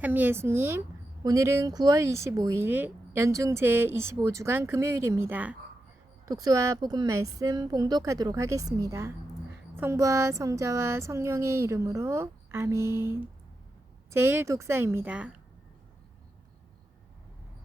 찬미 예수님, 오늘은 9월 25일 연중 제25주간 금요일입니다. 독서와 복음 말씀 봉독하도록 하겠습니다. 성부와 성자와 성령의 이름으로 아멘. 제1 독사입니다.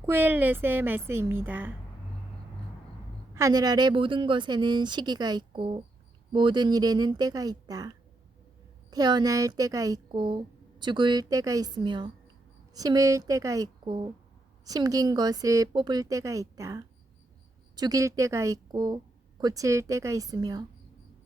코엘렛의 말씀입니다. 하늘 아래 모든 것에는 시기가 있고 모든 일에는 때가 있다. 태어날 때가 있고 죽을 때가 있으며 심을 때가 있고 심긴 것을 뽑을 때가 있다. 죽일 때가 있고 고칠 때가 있으며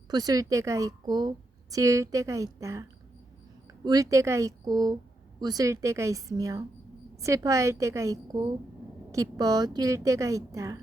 부술 때가 있고 지을 때가 있다. 울 때가 있고 웃을 때가 있으며 슬퍼할 때가 있고 기뻐 뛸 때가 있다.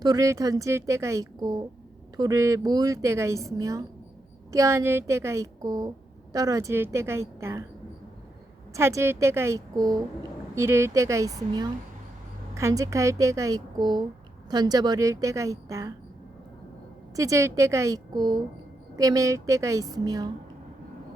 돌을 던질 때가 있고 돌을 모을 때가 있으며 껴안을 때가 있고 떨어질 때가 있다. 찾을 때가 있고 잃을 때가 있으며 간직할 때가 있고 던져버릴 때가 있다. 찢을 때가 있고 꿰맬 때가 있으며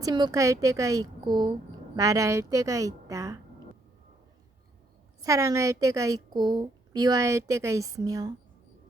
침묵할 때가 있고 말할 때가 있다. 사랑할 때가 있고 미워할 때가 있으며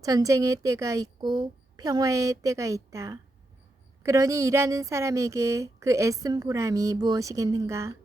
전쟁의 때가 있고 평화의 때가 있다. 그러니 일하는 사람에게 그 애쓴 보람이 무엇이겠는가?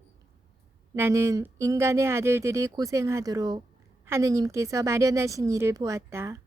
나는 인간의 아들들이 고생하도록 하느님께서 마련하신 일을 보았다.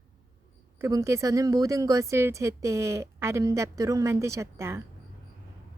그분께서는 모든 것을 제때에 아름답도록 만드셨다.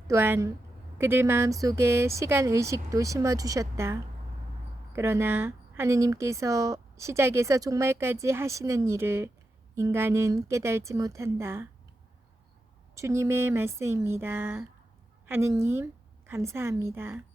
또한 그들 마음속에 시간 의식도 심어 주셨다. 그러나 하느님께서 시작에서 종말까지 하시는 일을 인간은 깨달지 못한다. 주님의 말씀입니다. 하느님, 감사합니다.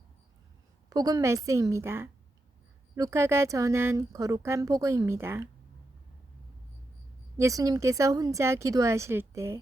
복음 말씀입니다. 루카가 전한 거룩한 복음입니다. 예수님께서 혼자 기도하실 때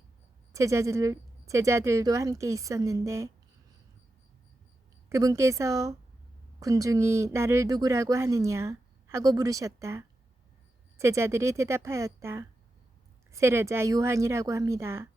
제자들, 제자들도 함께 있었는데 그분께서 군중이 나를 누구라고 하느냐 하고 물으셨다. 제자들이 대답하였다. 세례자 요한이라고 합니다.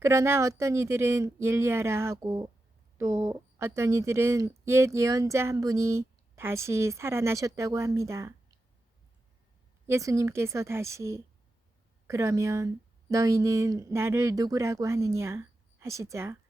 그러나 어떤 이들은 엘리야라 하고 또 어떤 이들은 옛 예언자 한 분이 다시 살아나셨다고 합니다. 예수님께서 다시 그러면 너희는 나를 누구라고 하느냐 하시자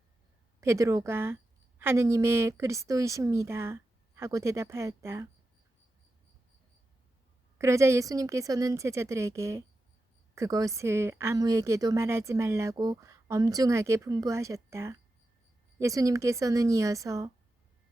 베드로가 하느님의 그리스도이십니다 하고 대답하였다. 그러자 예수님께서는 제자들에게 그것을 아무에게도 말하지 말라고 엄중하게 분부하셨다. 예수님께서는 이어서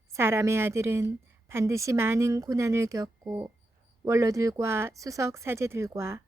사람의 아들은 반드시 많은 고난을 겪고 원로들과 수석 사제들과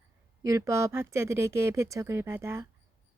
율법 학자들에게 배척을 받아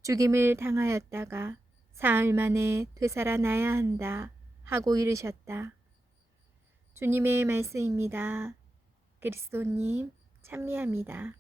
죽임을 당하였다가 사흘 만에 되살아나야 한다 하고 이르셨다. 주님의 말씀입니다. 그리스도님 찬미합니다.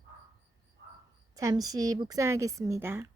잠시 묵상하겠습니다.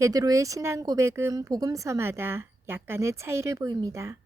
베드로의 신앙 고백은 복음서마다 약간의 차이를 보입니다.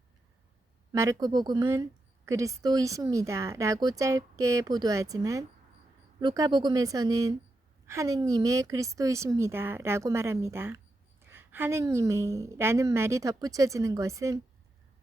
마르코 복음은 그리스도이십니다. 라고 짧게 보도하지만 루카 복음에서는 하느님의 그리스도이십니다. 라고 말합니다. 하느님의 라는 말이 덧붙여지는 것은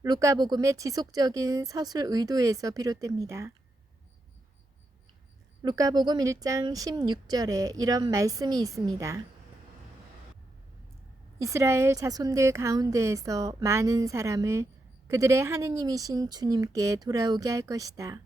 루카 복음의 지속적인 서술 의도에서 비롯됩니다. 루카복음 1장 16절에 이런 말씀이 있습니다. 이스라엘 자손들 가운데에서 많은 사람을 그들의 하느님이신 주님께 돌아오게 할 것이다.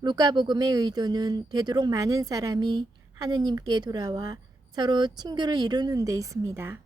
루카복음의 의도는 되도록 많은 사람이 하느님께 돌아와 서로 친교를 이루는 데 있습니다.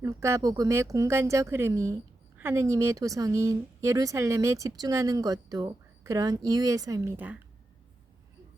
루카복음의 공간적 흐름이 하느님의 도성인 예루살렘에 집중하는 것도 그런 이유에서입니다.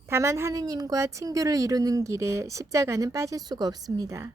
다만 하느님과 친교를 이루는 길에 십자가는 빠질 수가 없습니다.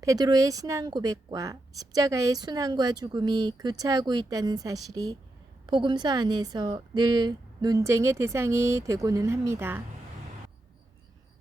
베드로의 신앙 고백과 십자가의 순환과 죽음이 교차하고 있다는 사실이 복음서 안에서 늘 논쟁의 대상이 되고는 합니다.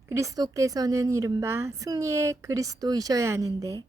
그리스도께서는 이른바 승리의 그리스도이셔야 하는데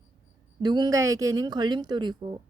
누군가에게는 걸림돌이고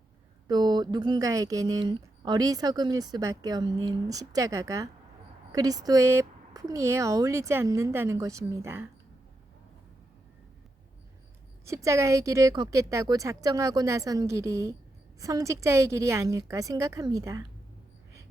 또 누군가에게는 어리석음일 수밖에 없는 십자가가 그리스도의 품위에 어울리지 않는다는 것입니다. 십자가의 길을 걷겠다고 작정하고 나선 길이 성직자의 길이 아닐까 생각합니다.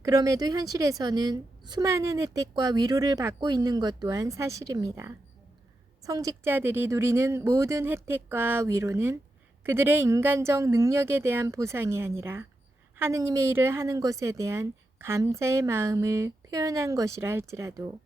그럼에도 현실에서는 수많은 혜택과 위로를 받고 있는 것 또한 사실입니다. 성직자들이 누리는 모든 혜택과 위로는 그들의 인간적 능력에 대한 보상이 아니라 하느님의 일을 하는 것에 대한 감사의 마음을 표현한 것이라 할지라도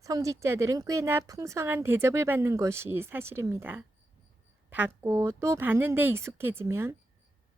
성직자들은 꽤나 풍성한 대접을 받는 것이 사실입니다. 받고 또 받는 데 익숙해지면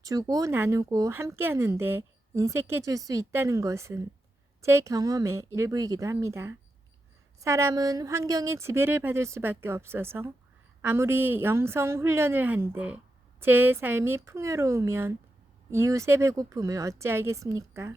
주고 나누고 함께 하는데 인색해질 수 있다는 것은 제 경험의 일부이기도 합니다. 사람은 환경의 지배를 받을 수밖에 없어서 아무리 영성 훈련을 한들 제 삶이 풍요로우면 이웃의 배고픔을 어찌 알겠습니까?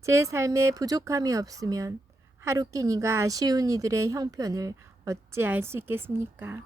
제 삶에 부족함이 없으면 하루 끼니가 아쉬운 이들의 형편을 어찌 알 수 있겠습니까?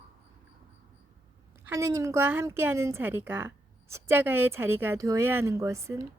하느님과 함께하는 자리가 십자가의 자리가 되어야 하는 것은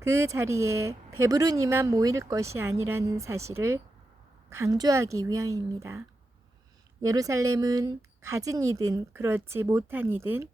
그 자리에 배부른 이만 모일 것이 아니라는 사실을 강조하기 위함입니다. 예루살렘은 가진 이든 그렇지 못한 이든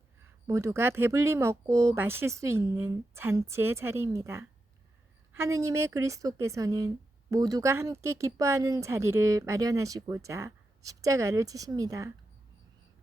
모두가 배불리 먹고 마실 수 있는 잔치의 자리입니다. 하느님의 그리스도께서는 모두가 함께 기뻐하는 자리를 마련하시고자 십자가를 지십니다.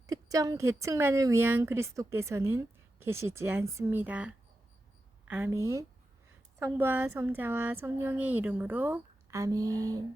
특정 계층만을 위한 그리스도께서는 계시지 않습니다. 아멘. 성부와 성자와 성령의 이름으로 아멘.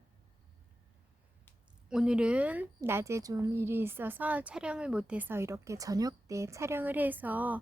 오늘은 낮에 좀 일이 있어서 촬영을 못해서 이렇게 저녁 때 촬영을 해서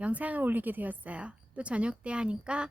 영상을 올리게 되었어요. 또 저녁 때 하니까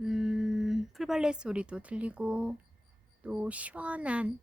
음, 풀벌레 소리도 들리고 또 시원한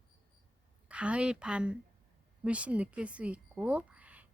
가을 밤 물씬 느낄 수 있고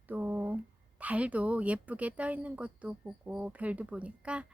또 달도 예쁘게 떠 있는 것도 보고 별도 보니까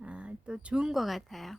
아, 또 좋은 것 같아요.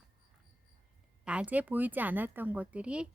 낮에 보이지 않았던 것들이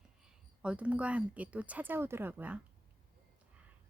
어둠과 함께 또 찾아오더라고요.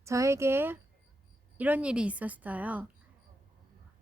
저에게 이런 일이 있었어요.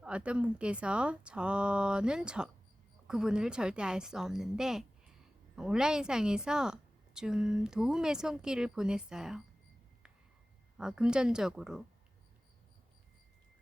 어떤 분께서 저는 저 그분을 절대 알 수 없는데 온라인상에서 좀 도움의 손길을 보냈어요. 어, 금전적으로.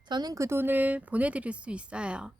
저는 그 돈을 보내드릴 수 있어요.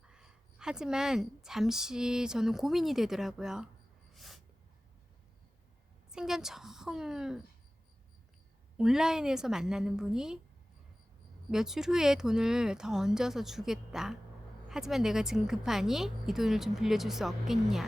하지만 잠시 저는 고민이 되더라고요. 생전 처음 온라인에서 만나는 분이 며칠 후에 돈을 더 얹어서 주겠다. 하지만 내가 지금 급하니 이 돈을 좀 빌려줄 수 없겠냐.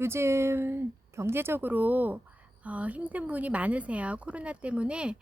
요즘 경제적으로 어, 힘든 분이 많으세요. 코로나 때문에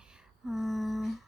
어,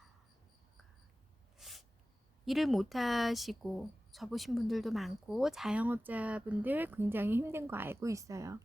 일을 못 하시고 접으신 분들도 많고 자영업자분들 굉장히 힘든 거 알고 있어요.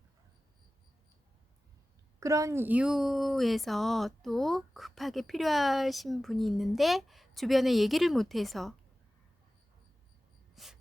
그런 이유에서 또 급하게 필요하신 분이 있는데 주변에 얘기를 못해서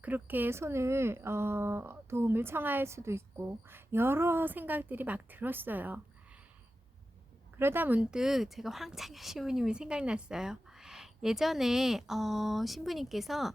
그렇게 손을 어, 도움을 청할 수도 있고 여러 생각들이 막 들었어요. 그러다 문득 제가 황창현 신부님이 생각났어요. 예전에 어, 신부님께서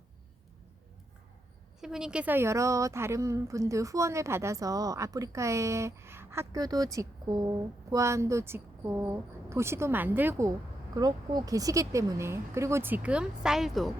신부님께서 여러 다른 분들 후원을 받아서 아프리카에 학교도 짓고 고아원도 짓고 도시도 만들고 그렇고 계시기 때문에 그리고 지금 쌀도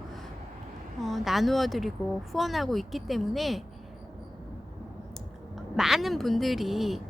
어, 나누어 드리고 후원하고 있기 때문에 많은 분들이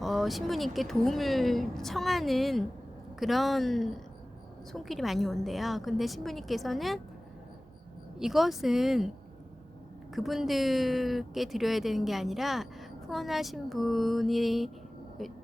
어, 신부님께 도움을 청하는 그런 손길이 많이 온대요. 근데 신부님께서는 이것은 그분들께 드려야 되는 게 아니라 후원하신 분이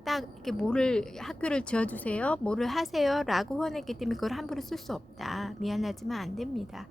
딱 이렇게 뭐를 학교를 지어주세요, 뭐를 하세요 라고 후원했기 때문에 그걸 함부로 쓸 수 없다. 미안하지만 안 됩니다.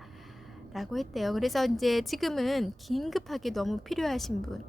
라고 했대요. 그래서 이제 지금은 긴급하게 너무 필요하신 분,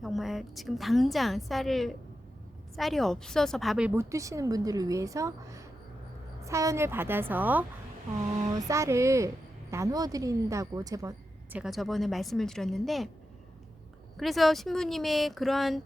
정말 지금 당장 쌀을 쌀이 없어서 밥을 못 드시는 분들을 위해서 사연을 받아서 어, 쌀을 나누어 드린다고 제번, 제가 저번에 말씀을 드렸는데 그래서 신부님의 그러한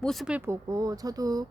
모습을 보고 저도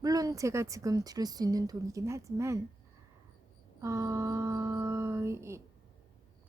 물론 제가 지금 들을 수 있는 돈이긴 하지만 어, 이,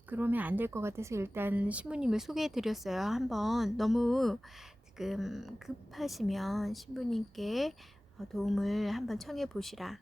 그러면 안 될 것 같아서 일단 신부님을 소개해 드렸어요. 한번 너무 지금 급하시면 신부님께 어, 도움을 한번 청해 보시라.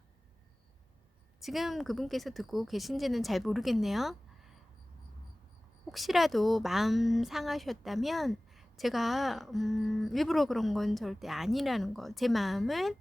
지금 그분께서 듣고 계신지는 잘 모르겠네요. 혹시라도 마음 상하셨다면 제가 음, 일부러 그런 건 절대 아니라는 거. 제 마음은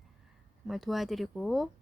정말 도와드리고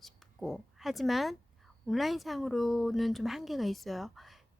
싶고 하지만 온라인상으로는 좀 한계가 있어요.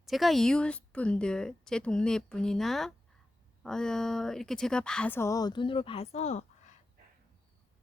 제가 이웃분들, 제 동네 분이나 어, 이렇게 제가 봐서 눈으로 봐서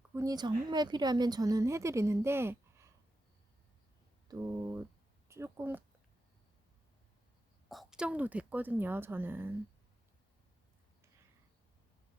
그분이 정말 필요하면 저는 해드리는데 또 조금 걱정도 됐거든요. 저는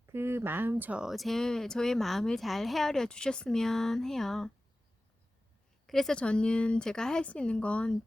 그 마음 저 제 저의 마음을 잘 헤아려 주셨으면 해요. 그래서 저는 제가 할 수 있는 건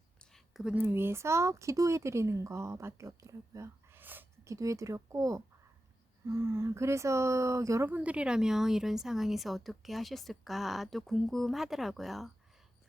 그분을 위해서 기도해 드리는 거밖에 없더라고요. 기도해 드렸고 음, 그래서 여러분들이라면 이런 상황에서 어떻게 하셨을까 또 궁금하더라고요.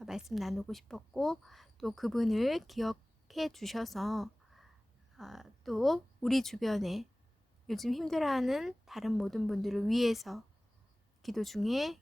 말씀 나누고 싶었고 또 그분을 기억해 주셔서 아, 또 우리 주변에 요즘 힘들어하는 다른 모든 분들을 위해서 기도 중에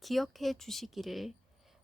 기억해 주시기를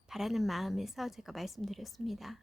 바라는 마음에서 제가 말씀드렸습니다.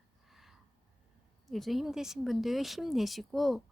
요즘 힘드신 분들 힘내시고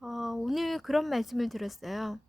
어, 오늘 그런 말씀을 들었어요.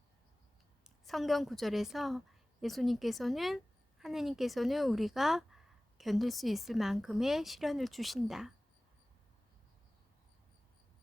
성경 구절에서 예수님께서는 하느님께서는 우리가 견딜 수 있을 만큼의 시련을 주신다.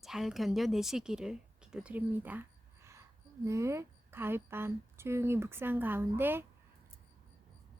잘 견뎌내시기를 기도드립니다. 오늘 가을밤 조용히 묵상 가운데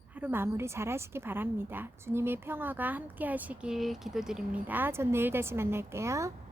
하루 마무리 잘 하시기 바랍니다. 주님의 평화가 함께 하시길 기도드립니다. 전 내일 다시 만날게요.